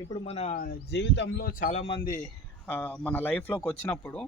ఇప్పుడు మన జీవితంలో చాలామంది మన లైఫ్లోకి వచ్చినప్పుడు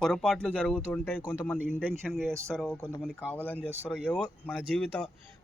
పొరపాట్లు జరుగుతుంటాయి కొంతమంది ఇంటెన్షన్గా చేస్తారో కొంతమంది కావాలని చేస్తారో ఏవో మన జీవిత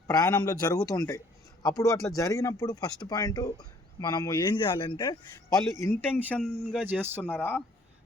ప్రయాణంలో జరుగుతుంటాయి. అప్పుడు అట్లా జరిగినప్పుడు ఫస్ట్ పాయింట్ మనము ఏం చేయాలంటే వాళ్ళు ఇంటెన్షన్గా చేస్తున్నారా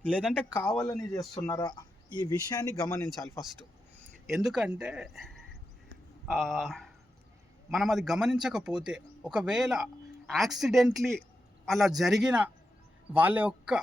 లేదంటే కావాలని చేస్తున్నారా ఈ విషయాన్ని గమనించాలి ఫస్ట్ ఎందుకంటే మనం అది గమనించకపోతే ఒకవేళ యాక్సిడెంట్లీ అలా జరిగిన వాళ్ళ యొక్క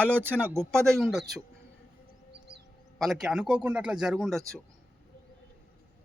ఆలోచన గొప్పదై ఉండొచ్చు. వాళ్ళకి అనుకోకుండా అట్లా జరుగుండొచ్చు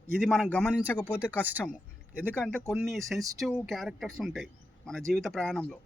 ఇది మనం గమనించకపోతే కష్టము. ఎందుకంటే కొన్ని సెన్సిటివ్ క్యారెక్టర్స్ ఉంటాయి మన జీవిత ప్రయాణంలో.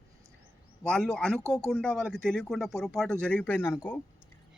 వాళ్ళు అనుకోకుండా వాళ్ళకి తెలియకుండా పొరపాటు జరిగిపోయింది అనుకో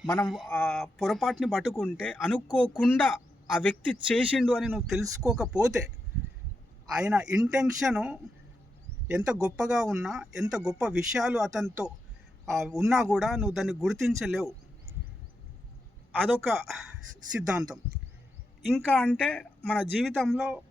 మనం ఆ పొరపాటుని పట్టుకుంటే అనుకోకుండా ఆ వ్యక్తి చేసిండు అని నువ్వు తెలుసుకోకపోతే ఆయన ఇంటెన్షను ఎంత గొప్పగా ఉన్నా ఎంత గొప్ప విషయాలు అతనితో ఉన్నా కూడా నువ్వు దాన్ని గుర్తించలేవు. అదొక సిద్ధాంతం. ఇంకా అంటే మన జీవితంలో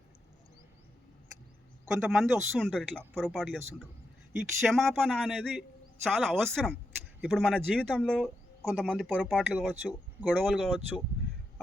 కొంతమంది వస్తూ ఉంటారు ఇట్లా పొరపాట్లు చేస్తుంటారు. ఈ క్షమాపణ అనేది చాలా అవసరం. ఇప్పుడు మన జీవితంలో కొంతమంది పొరపాట్లు కావచ్చు గొడవలు కావచ్చు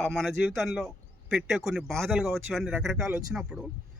మన జీవితంలో పెట్టే కొన్ని బాధలు కావచ్చు ఇవన్నీ రకరకాలు వచ్చినప్పుడు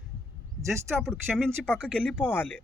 జస్ట్ అప్పుడు క్షమించి పక్కకి వెళ్ళిపోవాలి.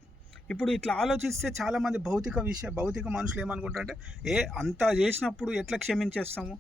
ఇప్పుడు ఇట్లా ఆలోచిస్తే చాలామంది భౌతిక విషయ భౌతిక మనుషులు ఏమనుకుంటారంటే ఏ అంత చేసినప్పుడు ఎట్లా క్షమించేస్తాము?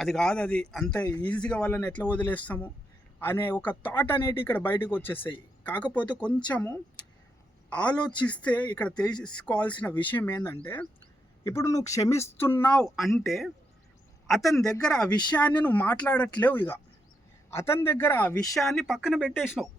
అది కాదు అది అంత ఈజీగా వాళ్ళని ఎట్లా వదిలేస్తాము? అనే ఒక థాట్ అనేటి ఇక్కడ బయటకు వచ్చేస్తాయి. కాకపోతే కొంచెము ఆలోచిస్తే ఇక్కడ తెలుసుకోవాల్సిన విషయం ఏంటంటే ఇప్పుడు నువ్వు క్షమిస్తున్నావు అంటే అతని దగ్గర ఆ విషయాన్ని నువ్వు మాట్లాడట్లేవు ఇక అతని దగ్గర ఆ విషయాన్ని పక్కన పెట్టేసినావు.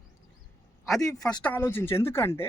అది ఫస్ట్ ఆలోచించు. ఎందుకంటే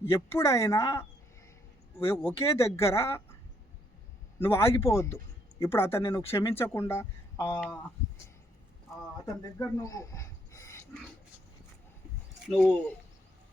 ఎప్పుడైనా ఒకే దగ్గర నువ్వు ఆగిపోవద్దు. ఇప్పుడు అతన్ని నువ్వు క్షమించకుండా అతని దగ్గర నువ్వు నువ్వు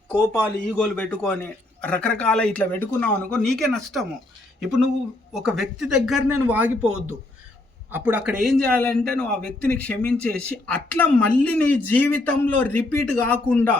కోపాలు ఈగోలు పెట్టుకొని రకరకాల ఇట్లా పెట్టుకున్నావు అనుకో నీకే నష్టము. ఇప్పుడు నువ్వు ఒక వ్యక్తి దగ్గరనే నువ్వు ఆగిపోవద్దు. అప్పుడు అక్కడ ఏం చేయాలంటే నువ్వు ఆ వ్యక్తిని క్షమించేసి అట్లా మళ్ళీ నీ జీవితంలో రిపీట్ కాకుండా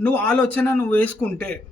నువ్వు ఆలోచన నువ్వు వేసుకుంటే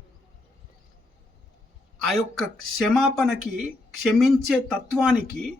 ఆ యొక్క క్షమాపణకి క్షమించే తత్వానికి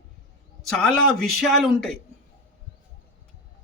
చాలా విషయాలు ఉంటాయి.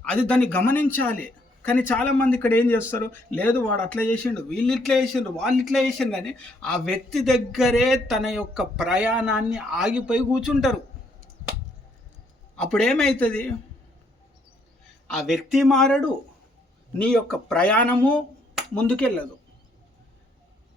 అది దాన్ని గమనించాలి. కానీ చాలామంది ఇక్కడ ఏం చేస్తారు? లేదు వాడు అట్లా చేసిండు వీళ్ళు ఇట్లా చేసిండు వాళ్ళు ఇట్లా చేసిండు కానీ ఆ వ్యక్తి దగ్గరే తన యొక్క ప్రయాణాన్ని ఆగిపోయి కూర్చుంటారు. అప్పుడు ఏమవుతుంది ఆ వ్యక్తి మారడు నీ యొక్క ప్రయాణము ముందుకెళ్ళదు.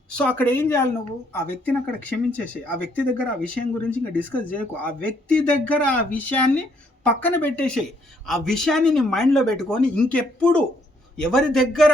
సో అక్కడ ఏం చేయాలి నువ్వు? ఆ వ్యక్తిని అక్కడ క్షమించేసి ఆ వ్యక్తి దగ్గర ఆ విషయం గురించి ఇంకా డిస్కస్ చేయకు. ఆ వ్యక్తి దగ్గర ఆ విషయాన్ని పక్కన పెట్టేసేయి. ఆ విషయాన్ని నీ మైండ్లో పెట్టుకొని ఇంకెప్పుడు ఎవరి దగ్గర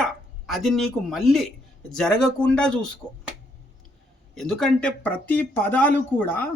అది నీకు మళ్ళీ జరగకుండా చూసుకో. ఎందుకంటే ప్రతి పదాలు కూడా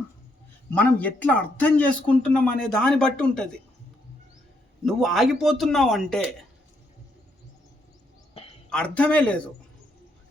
మనం ఎట్లా అర్థం చేసుకుంటున్నాం అనే దాన్ని బట్టి ఉంటుంది. నువ్వు ఆగిపోతున్నావు అంటే అర్థమే లేదు.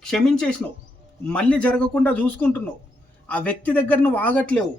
క్షమించేసినావు. మళ్ళీ జరగకుండా చూసుకుంటున్నావు. ఆ వ్యక్తి దగ్గర నువ్వు ఆగట్లేవు.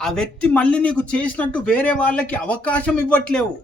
ఆ వ్యక్తి మళ్ళీ నీకు చేసినట్టు వేరే వాళ్ళకి అవకాశం ఇవ్వట్లేవు.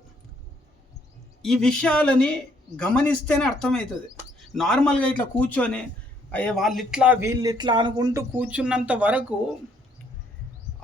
ఈ విషయాలని గమనిస్తేనే అర్థమవుతుంది. నార్మల్గా ఇట్లా కూర్చొని అయ్యే వాళ్ళు ఇట్లా వీళ్ళు ఇట్లా అనుకుంటూ కూర్చున్నంత వరకు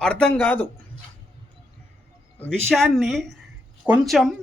అర్థం కాదు. విషయాన్ని కొంచెం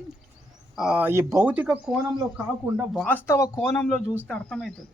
ఈ భౌతిక కోణంలో కాకుండా వాస్తవ కోణంలో చూస్తే అర్థమవుతుంది.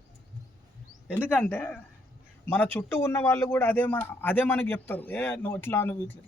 ఎందుకంటే మన చుట్టూ ఉన్న వాళ్ళు కూడా అదే మన అదే మనకి చెప్తారు. ఏ నువ్వు ఇట్లా నువ్వు ఇట్లా.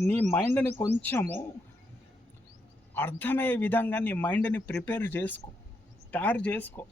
నీ మైండ్ని కొంచెము అర్థమయ్యే విధంగా నీ మైండ్ని ప్రిపేర్ చేసుకో. తయారు చేసుకో.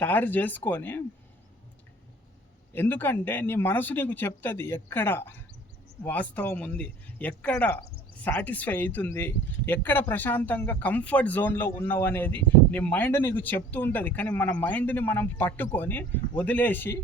తయారు చేసుకొని ఎందుకంటే నీ మనసు నీకు చెప్తుంది ఎక్కడ వాస్తవం ఉంది ఎక్కడ సాటిస్ఫై అవుతుంది. ఎక్కడ ప్రశాంతంగా కంఫర్ట్ జోన్లో ఉన్నావు అనేది నీ మైండ్ నీకు చెప్తూ ఉంటుంది. కానీ మన మైండ్ని మనం పట్టుకొని వదిలేసి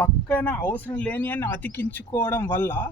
పక్కన అవసరం లేని అని అతికించుకోవడం వల్ల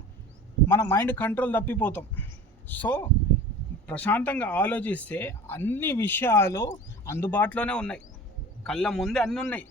మన మైండ్ కంట్రోల్ తప్పిపోతాం. సో ప్రశాంతంగా ఆలోచిస్తే అన్ని విషయాలు అందుబాటులోనే ఉన్నాయి. కళ్ళ ముందే అన్నీ ఉన్నాయి.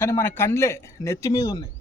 కానీ మన కళ్ళే నెత్తి మీద ఉన్నాయి.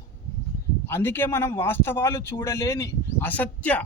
అందుకే మనం వాస్తవాలు చూడలేని అసత్య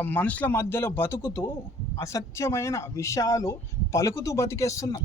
మనుషుల మధ్యలో బతుకుతూ అసత్యమైన విషయాలు పలుకుతూ బతికేస్తున్నాం.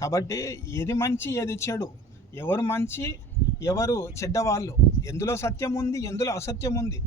కాబట్టి ఏది మంచి ఏది చెడు? ఎవరు మంచి ఎవరు చెడ్డవాళ్ళు? ఎందులో సత్యం ఉంది ఎందులో అసత్యం ఉంది?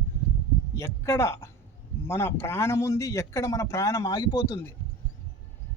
ఎక్కడ మన ప్రాణం ఉంది ఎక్కడ మన ప్రాణం ఆగిపోతుంది?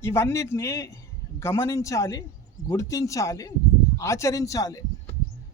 ఇవన్నిటిని గమనించాలి గుర్తించాలి ఆచరించాలి.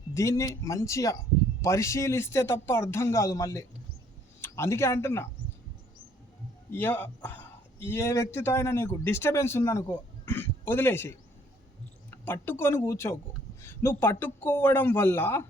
దీన్ని మంచిగా పరిశీలిస్తే తప్ప అర్థం కాదు మళ్ళీ. అందుకే అంటున్నా. ఏ ఏ వ్యక్తితో అయినా నీకు డిస్టర్బెన్స్ ఉందనుకో వదిలేసి పట్టుకొని కూర్చోకు. నువ్వు పట్టుకోవడం వల్ల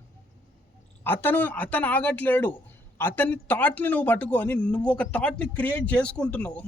అతను అతను ఆగట్లేడు. అతని థాట్ని నువ్వు పట్టుకొని నువ్వు ఒక థాట్ని క్రియేట్ చేసుకుంటున్నావు.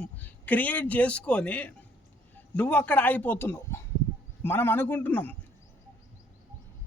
క్రియేట్ చేసుకొని నువ్వు అక్కడ ఆగిపోతున్నావు. మనం అనుకుంటున్నాం.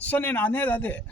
సో నేను అనేది అదే.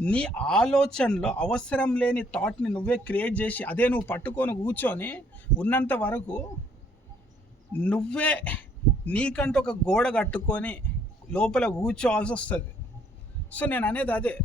నీ ఆలోచనలో అవసరం లేని థాట్ని నువ్వే క్రియేట్ చేసి అదే నువ్వు పట్టుకొని కూర్చొని ఉన్నంత వరకు నువ్వే నీకంటూ ఒక గోడ కట్టుకొని లోపల కూర్చోవాల్సి వస్తుంది. సో నేను అనేది అదే.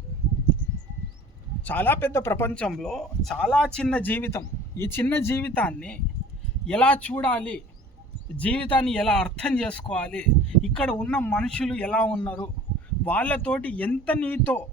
చాలా పెద్ద ప్రపంచంలో చాలా చిన్న జీవితం. ఈ చిన్న జీవితాన్ని ఎలా చూడాలి? జీవితాన్ని ఎలా అర్థం చేసుకోవాలి? ఇక్కడ ఉన్న మనుషులు ఎలా ఉన్నారు? వాళ్ళతోటి ఎంత నీతో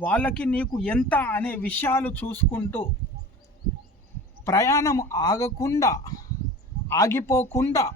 వాళ్ళకి నీకు ఎంత అనే విషయాలు చూసుకుంటూ ప్రయాణం ఆగకుండా ఆగిపోకుండా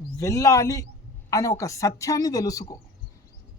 వెళ్ళాలి అనే ఒక సత్యాన్ని తెలుసుకో.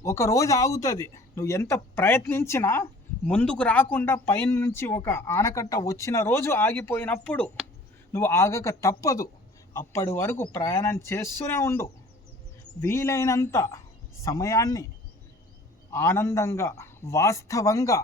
ఒక రోజు ఆగుతుంది. నువ్వు ఎంత ప్రయత్నించినా ముందుకు రాకుండా పైన నుంచి ఒక ఆనకట్ట వచ్చిన రోజు ఆగిపోయినప్పుడు నువ్వు ఆగక తప్పదు. అప్పటి వరకు ప్రయాణం చేస్తూనే ఉండు. వీలైనంత సమయాన్ని ఆనందంగా వాస్తవంగా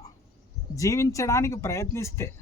జీవించడానికి ప్రయత్నిస్తే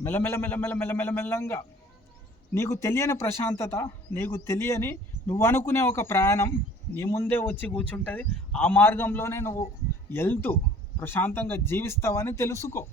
మెల్లమెల్ల మెలమెల మెలమెల మెల్లంగా నీకు తెలియని ప్రశాంతత నీకు తెలియని నువ్వు అనుకునే ఒక ప్రయాణం నీ ముందే వచ్చి కూర్చుంటుంది. ఆ మార్గంలోనే నువ్వు వెళ్తూ ప్రశాంతంగా జీవిస్తావని తెలుసుకో.